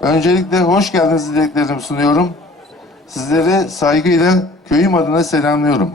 Öncelikle hoş geldiniz dileklerimi sunuyorum. Sizleri saygıyla köyüm adına selamlıyorum.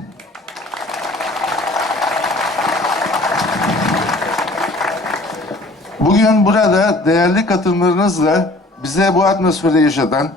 Bugün burada değerli katılımlarınızla bize bu atmosferi yaşatan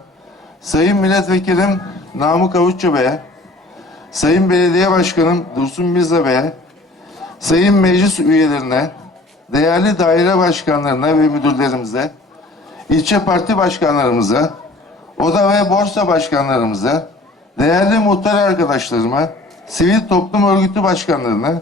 Sayın Milletvekilim Namık Avutçu Bey'e, Sayın Belediye Başkanım Dursun Mirza Bey'e, Sayın Meclis üyelerine, değerli daire başkanlarına ve müdürlerimize, ilçe parti başkanlarımıza, oda ve borsa başkanlarımıza, değerli muhtar arkadaşlarıma, sivil toplum örgütü başkanlarına,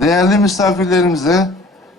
değerli misafirlerimize,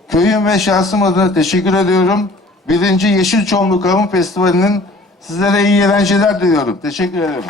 köyüm ve şahsım adına teşekkür ediyorum. Birinci Yeşil Çomlu Kavun Festivali'nin sizlere iyi eğlenceler diliyorum. Teşekkür ederim.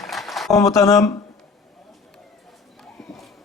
Komutanım,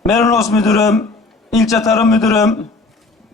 Merinos Müdürüm, İlçe Tarım Müdürüm,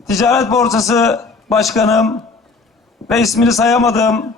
Ticaret Borsası Başkanım ve ismini sayamadığım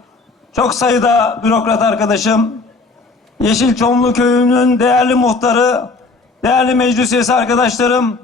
çok sayıda bürokrat arkadaşım, Yeşil Çomlu Köyü'nün değerli muhtarı, değerli meclis üyesi arkadaşlarım,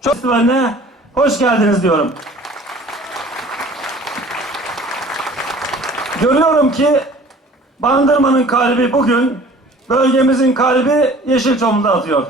çok festivaline hoş geldiniz diyorum. Görüyorum ki Bandırma'nın kalbi bugün bölgemizin kalbi Yeşilçam'da atıyor.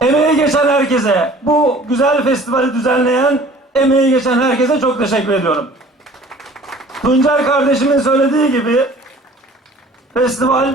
Emeği geçen herkese, bu güzel festivali düzenleyen emeği geçen herkese çok teşekkür ediyorum. Tuncer kardeşimin söylediği gibi festival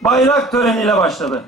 bayrak töreniyle başladı.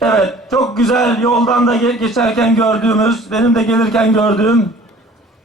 Evet, çok güzel yoldan da ge- geçerken gördüğümüz, benim de gelirken gördüğüm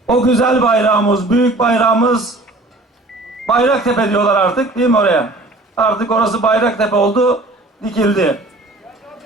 o güzel bayrağımız, büyük bayrağımız Bayraktepe diyorlar artık değil mi oraya? Artık orası Bayraktepe oldu, dikildi.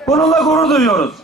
Bununla gurur duyuyoruz.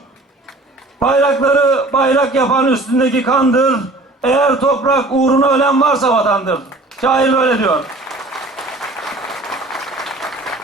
Bayrakları bayrak yapan üstündeki kandır. Eğer toprak uğruna ölen varsa vatandır. Şair böyle diyor.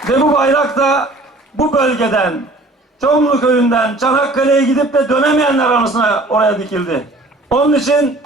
Ve bu bayrak da bu bölgeden, Çomlu köyünden Çanakkale'ye gidip de dönemeyenler anısına oraya dikildi. Onun için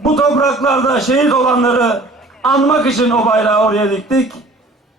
bu topraklarda şehit olanları anmak için o bayrağı oraya diktik.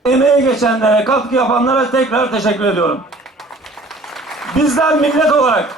Emeği geçenlere, katkı yapanlara tekrar teşekkür ediyorum. Bizler millet olarak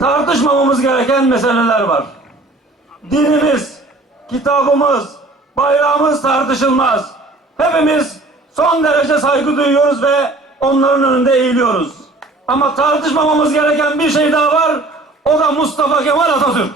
tartışmamamız gereken meseleler var. Dinimiz, kitabımız, bayrağımız tartışılmaz. Hepimiz son derece saygı duyuyoruz ve onların önünde eğiliyoruz. Ama tartışmamamız gereken bir şey daha var. O da Mustafa Kemal Atatürk.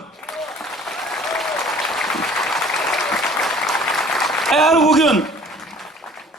Eğer bugün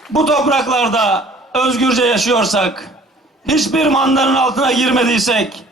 bu topraklarda özgürce yaşıyorsak, hiçbir mandanın altına girmediysek,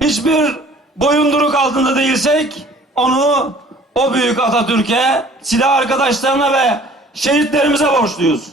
hiçbir boyunduruk altında değilsek, onu o büyük Atatürk'e, silah arkadaşlarına ve şehitlerimize borçluyuz.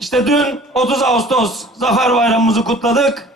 İşte dün 30 Ağustos Zafer Bayramımızı kutladık.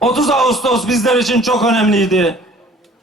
30 Ağustos bizler için çok önemliydi.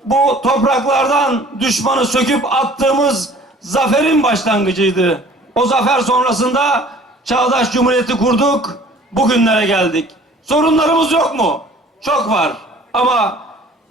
Bu topraklardan düşmanı söküp attığımız zaferin başlangıcıydı. O zafer sonrasında Çağdaş Cumhuriyeti kurduk, bugünlere geldik. Sorunlarımız yok mu? Çok var. Ama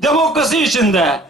demokrasi içinde,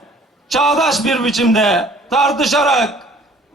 çağdaş bir biçimde tartışarak,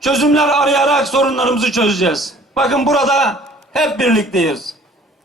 çözümler arayarak sorunlarımızı çözeceğiz. Bakın burada hep birlikteyiz.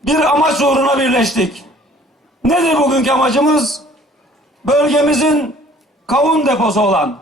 Bir amaç uğruna birleştik. Nedir bugünkü amacımız? Bölgemizin kavun deposu olan,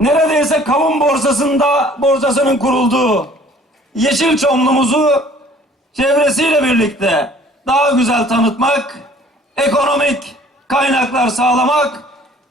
neredeyse kavun borsasında borsasının kurulduğu yeşil çomlumuzu çevresiyle birlikte daha güzel tanıtmak, ekonomik kaynaklar sağlamak,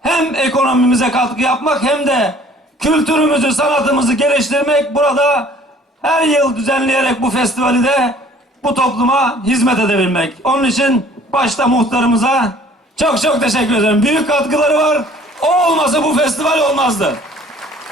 hem ekonomimize katkı yapmak hem de kültürümüzü, sanatımızı geliştirmek burada her yıl düzenleyerek bu festivali de bu topluma hizmet edebilmek. Onun için başta muhtarımıza çok çok teşekkür ederim. Büyük katkıları var. O olmasa bu festival olmazdı.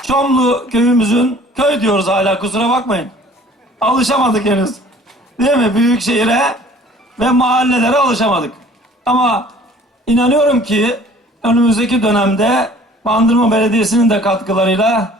Çomlu köyümüzün, köy diyoruz hala kusura bakmayın. Alışamadık henüz. Değil mi? Büyük şehire ve mahallelere alışamadık. Ama inanıyorum ki önümüzdeki dönemde Bandırma Belediyesi'nin de katkılarıyla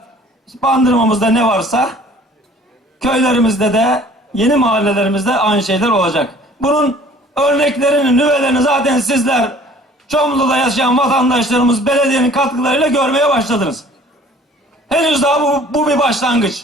Bandırmamızda ne varsa köylerimizde de yeni mahallelerimizde aynı şeyler olacak. Bunun örneklerini, nüvelerini zaten sizler Çomlu'da yaşayan vatandaşlarımız belediyenin katkılarıyla görmeye başladınız. Henüz daha bu, bu bir başlangıç.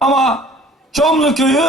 Ama Çomlu köyü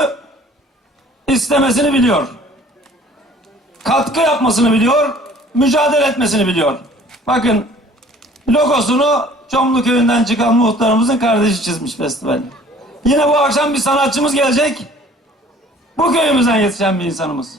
istemesini biliyor. Katkı yapmasını biliyor, mücadele etmesini biliyor. Bakın logosunu Çomlu köyünden çıkan muhtarımızın kardeşi çizmiş festivali. Yine bu akşam bir sanatçımız gelecek. Bu köyümüzden yetişen bir insanımız.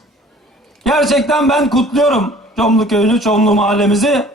Gerçekten ben kutluyorum Çomlu köyünü, Çomlu mahallemizi.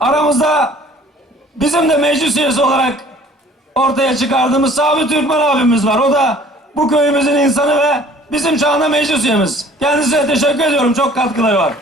Aramızda bizim de meclis üyesi olarak ortaya çıkardığımız Sami Türkmen abimiz var. O da bu köyümüzün insanı ve bizim şu anda meclis üyemiz. Kendisine teşekkür ediyorum. Çok katkıları var.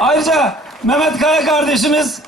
Ayrıca Mehmet Kaya kardeşimiz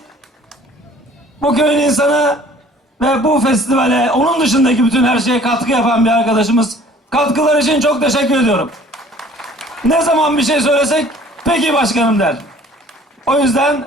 bu köyün insanı ve bu festivale onun dışındaki bütün her şeye katkı yapan bir arkadaşımız. Katkılar için çok teşekkür ediyorum. Ne zaman bir şey söylesek peki başkanım der. O yüzden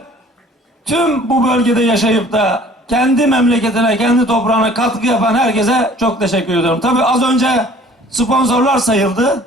tüm bu bölgede yaşayıp da kendi memleketine, kendi toprağına katkı yapan herkese çok teşekkür ediyorum. Tabii az önce sponsorlar sayıldı.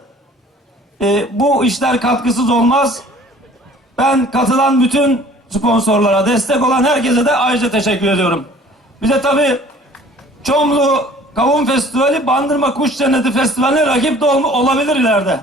Ee, bu işler katkısız olmaz. Ben katılan bütün sponsorlara, destek olan herkese de ayrıca teşekkür ediyorum. Bir de tabii Çomlu Kavun Festivali, Bandırma Kuş Cenneti Festivali'ne rakip de olabilir ileride.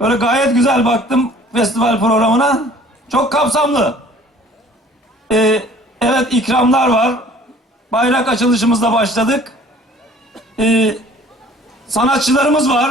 Böyle gayet güzel baktım festival programına. Çok kapsamlı. Ee, evet ikramlar var. Bayrak açılışımızla başladık. Ee, sanatçılarımız var.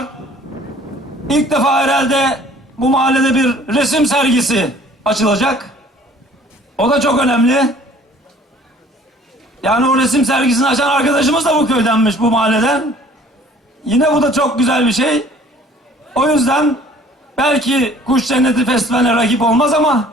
İlk defa herhalde bu mahallede bir resim sergisi açılacak. O da çok önemli. Yani o resim sergisini açan arkadaşımız da bu köydenmiş, bu mahalleden. Yine bu da çok güzel bir şey. O yüzden belki Kuş Cenneti Festivali'ne rakip olmaz ama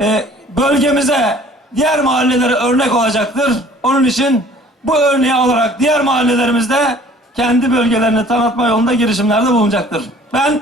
e, bölgemize, diğer mahallelere örnek olacaktır. Onun için bu örneği alarak diğer mahallelerimizde kendi bölgelerini tanıtma yolunda girişimlerde bulunacaktır. Ben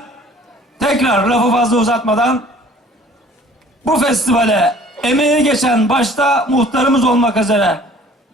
tekrar lafı fazla uzatmadan bu festivale emeği geçen başta muhtarımız olmak üzere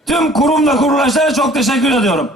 tüm kurum ve kuruluşlara çok teşekkür ediyorum.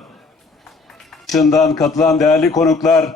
dışından katılan değerli konuklar,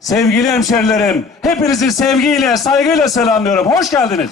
sevgili hemşerilerim, hepinizi sevgiyle, saygıyla selamlıyorum. Hoş geldiniz.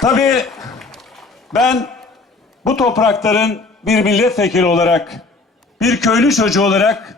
Tabii ben bu toprakların bir milletvekili olarak, bir köylü çocuğu olarak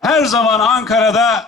her zaman Ankara'da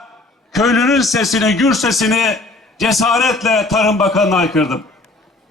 köylünün sesini, gür sesini cesaretle Tarım Bakanı'na aykırdım.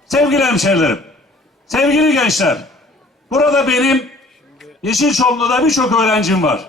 Sevgili hemşerilerim, sevgili gençler, burada benim Yeşilçamlı'da birçok öğrencim var.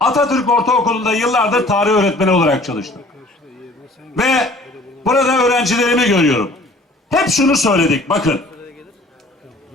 Atatürk Ortaokulu'nda yıllardır tarih öğretmeni olarak çalıştım. Ve burada öğrencilerimi görüyorum. Hep şunu söyledik bakın.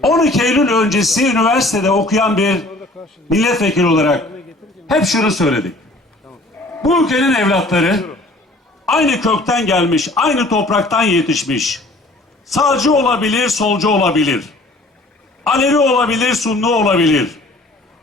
12 Eylül öncesi üniversitede okuyan bir milletvekili olarak hep şunu söyledik. Bu ülkenin evlatları aynı kökten gelmiş, aynı topraktan yetişmiş. Sağcı olabilir, solcu olabilir. Alevi olabilir, Sunni olabilir.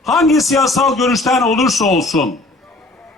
Hangi siyasal görüşten olursa olsun,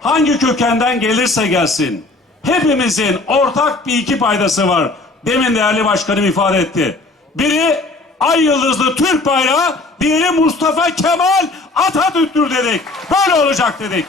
hangi kökenden gelirse gelsin, hepimizin ortak bir iki paydası var. Demin değerli başkanım ifade etti. Biri ay yıldızlı Türk bayrağı, diğeri Mustafa Kemal Atatürk'tür dedik. Böyle olacak dedik.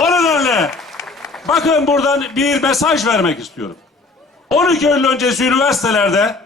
O nedenle bakın buradan bir mesaj vermek istiyorum. 12 Eylül öncesi üniversitelerde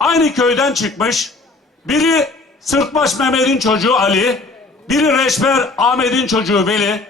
aynı köyden çıkmış biri Sırtbaş Mehmet'in çocuğu Ali, biri Reşber Ahmet'in çocuğu Veli,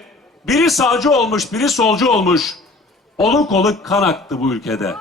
biri sağcı olmuş, biri solcu olmuş. Oluk oluk kan aktı bu ülkede.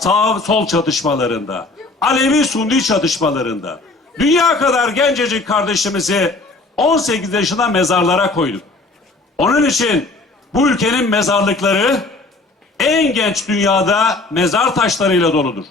Sağ sol çatışmalarında, Alevi Sunni çatışmalarında. Dünya kadar gencecik kardeşimizi 18 yaşında mezarlara koyduk. Onun için bu ülkenin mezarlıkları en genç dünyada mezar taşlarıyla doludur.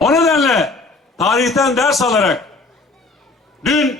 O nedenle tarihten ders alarak dün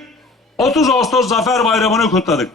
30 Ağustos Zafer Bayramı'nı kutladık.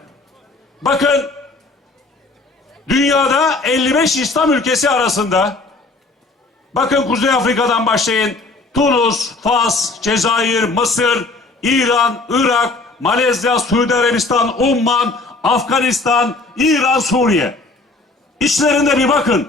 Bakın dünyada 55 İslam ülkesi arasında bakın Kuzey Afrika'dan başlayın Tunus, Fas, Cezayir, Mısır, İran, Irak, Malezya, Suudi Arabistan, Umman, Afganistan, İran, Suriye. İçlerinde bir bakın.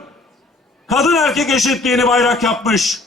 Kadın erkek eşitliğini bayrak yapmış.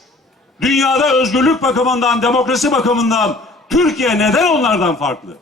Dünyada özgürlük bakımından, demokrasi bakımından Türkiye neden onlardan farklı?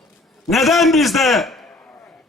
Neden bizde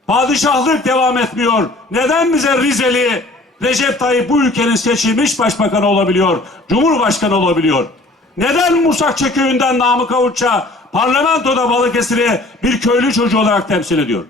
padişahlık devam etmiyor? Neden bize Rizeli Recep Tayyip bu ülkenin seçilmiş başbakanı olabiliyor, cumhurbaşkanı olabiliyor? Neden Musakçı köyünden Namık Avuç'a parlamentoda Balıkesir'i bir köylü çocuğu olarak temsil ediyor?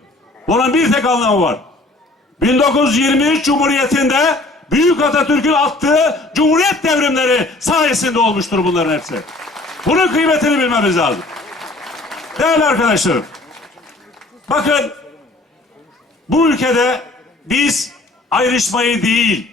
Bunun bir tek anlamı var. 1923 Cumhuriyeti'nde Büyük Atatürk'ün attığı Cumhuriyet devrimleri sayesinde olmuştur bunların hepsi. Bunun kıymetini bilmemiz lazım. Değerli arkadaşlarım, bakın bu ülkede biz ayrışmayı değil,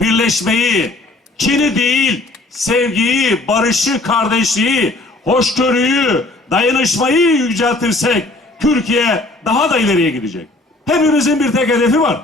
birleşmeyi, kini değil, sevgiyi, barışı, kardeşliği, hoşgörüyü, dayanışmayı yüceltirsek Türkiye daha da ileriye gidecek. Hepimizin bir tek hedefi var.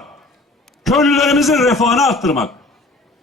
Köylülerimizin refahını arttırmak.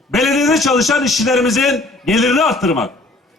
Belediyede çalışan işçilerimizin gelirini arttırmak.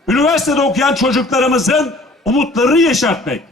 Üniversitede okuyan çocuklarımızın umutlarını yeşertmek.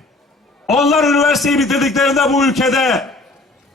Onlar üniversiteyi bitirdiklerinde bu ülkede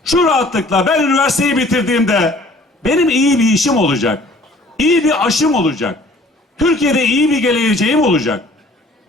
şu rahatlıkla ben üniversiteyi bitirdiğimde benim iyi bir işim olacak. iyi bir aşım olacak. Türkiye'de iyi bir geleceğim olacak.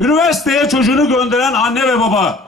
Üniversiteye çocuğunu gönderen anne ve baba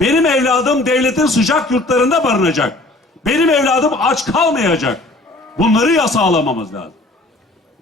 benim evladım devletin sıcak yurtlarında barınacak. Benim evladım aç kalmayacak. Bunları ya sağlamamız lazım.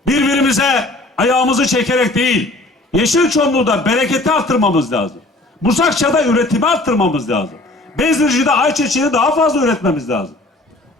Birbirimize ayağımızı çekerek değil, Yeşilçamlı'da bereketi arttırmamız lazım. Musakça'da üretimi arttırmamız lazım. Bezirci'de ayçiçeğini daha fazla üretmemiz lazım.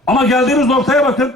Ama geldiğimiz noktaya bakın.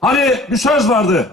Hani bir söz vardı.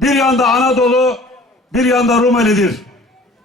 Bir yanda Anadolu, bir yanda Rumeli'dir.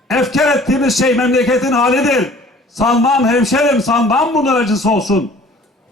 Efkar ettiğimiz şey memleketin halidir. Sanmam hemşerim, sanmam bunun acısı olsun.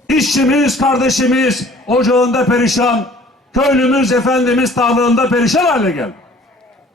İşçimiz, kardeşimiz ocağında perişan, köylümüz, efendimiz tarlığında perişan hale geldi.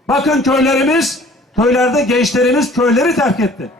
Bakın köylerimiz, köylerde gençlerimiz köyleri terk etti.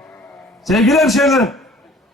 Sevgili hemşehrilerim,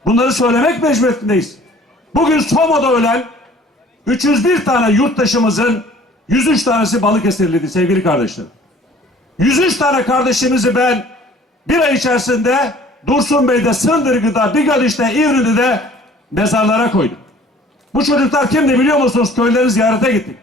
bunları söylemek mecburiyetindeyiz. Bugün Soma'da ölen 301 tane yurttaşımızın 103 tanesi Balıkesirliydi sevgili kardeşlerim. 103 tane kardeşimizi ben bir ay içerisinde Dursun Bey'de, Sındırgı'da, Bigaliş'te, İvri'de mezarlara koydum. Bu çocuklar kimdi biliyor musunuz? Köyleri ziyarete gittik.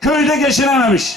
Köyde geçinememiş.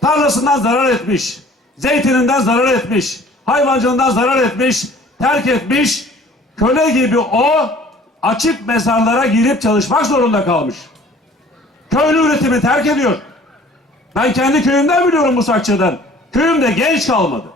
Tarlasından zarar etmiş. Zeytininden zarar etmiş. Hayvancılığından zarar etmiş. Terk etmiş. Köle gibi o açık mezarlara girip çalışmak zorunda kalmış. Köylü üretimi terk ediyor. Ben kendi köyümden biliyorum Musakçı'dan. Köyümde genç kalmadı.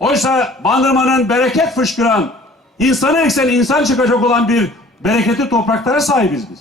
Oysa Bandırma'nın bereket fışkıran, insanı eksen insan çıkacak olan bir bereketli topraklara sahibiz biz.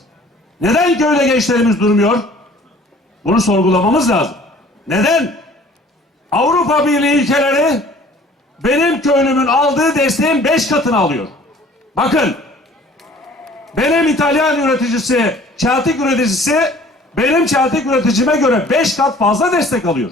Neden köyde gençlerimiz durmuyor? Bunu sorgulamamız lazım. Neden? Avrupa Birliği ülkeleri benim köylümün aldığı desteğin beş katını alıyor. Bakın benim İtalyan üreticisi, çeltik üreticisi benim çeltik üreticime göre beş kat fazla destek alıyor.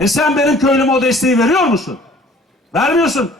E sen benim köylüme o desteği veriyor musun? Vermiyorsun.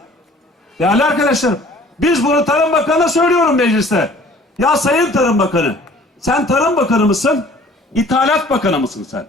Değerli arkadaşlarım, biz bunu Tarım Bakanı'na söylüyorum mecliste. Ya Sayın Tarım Bakanı, sen Tarım Bakanı mısın? İthalat Bakanı mısın sen?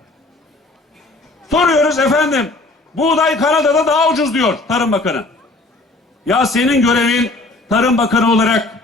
Soruyoruz efendim, buğday Kanada'da daha ucuz diyor Tarım Bakanı. Ya senin görevin Tarım Bakanı olarak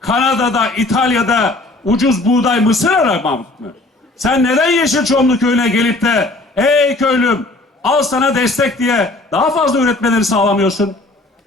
Kanada'da, İtalya'da ucuz buğday mısır aramak mı? Sen neden Yeşilçamlı köyüne gelip de ey köylüm al sana destek diye daha fazla üretmeleri sağlamıyorsun?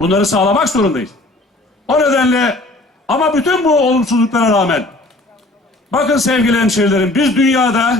Bunları sağlamak zorundayız. O nedenle ama bütün bu olumsuzluklara rağmen bakın sevgili hemşehrilerim biz dünyada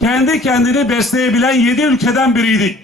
kendi kendini besleyebilen yedi ülkeden biriydik.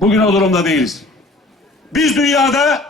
Bugün o durumda değiliz. Biz dünyada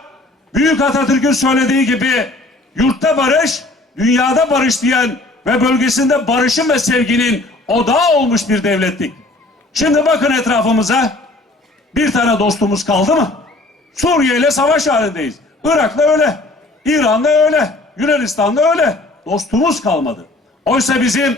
Büyük Atatürk'ün söylediği gibi yurtta barış, dünyada barış diyen ve bölgesinde barışın ve sevginin odağı olmuş bir devlettik. Şimdi bakın etrafımıza bir tane dostumuz kaldı mı? Suriye ile savaş halindeyiz. Irak'ta öyle, İran'da öyle, Yunanistan'da öyle. Dostumuz kalmadı. Oysa bizim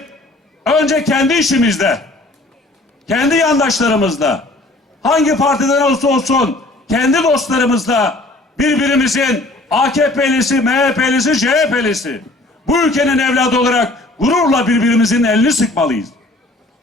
önce kendi işimizde, kendi yandaşlarımızla, hangi partiden olursa olsun kendi dostlarımızla birbirimizin AKP'lisi, MHP'lisi, CHP'lisi bu ülkenin evladı olarak gururla birbirimizin elini sıkmalıyız.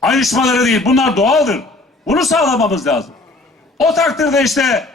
Ayrışmaları değil bunlar doğaldır. Bunu sağlamamız lazım. O takdirde işte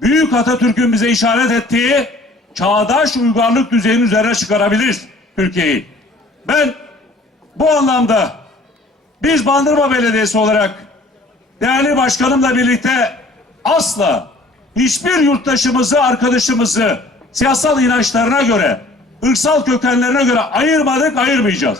Büyük Atatürk'ün bize işaret ettiği çağdaş uygarlık düzeyinin üzerine çıkarabiliriz Türkiye'yi. Ben bu anlamda biz Bandırma Belediyesi olarak değerli başkanımla birlikte asla hiçbir yurttaşımızı, arkadaşımızı siyasal inançlarına göre, ırksal kökenlerine göre ayırmadık, ayırmayacağız.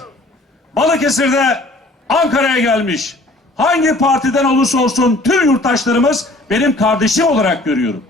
Balıkesir'de Ankara'ya gelmiş hangi partiden olursa olsun tüm yurttaşlarımız benim kardeşim olarak görüyorum.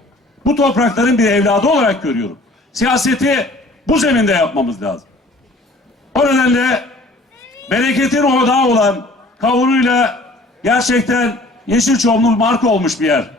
Bu toprakların bir evladı olarak görüyorum. Siyaseti bu zeminde yapmamız lazım. O nedenle bereketin odağı olan kavuruyla gerçekten Yeşilçamlı marka olmuş bir yer.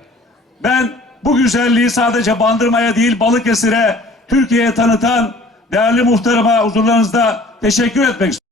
Ben bu güzelliği sadece Bandırma'ya değil Balıkesir'e, Türkiye'ye tanıtan değerli muhtarıma huzurlarınızda teşekkür etmek istiyorum.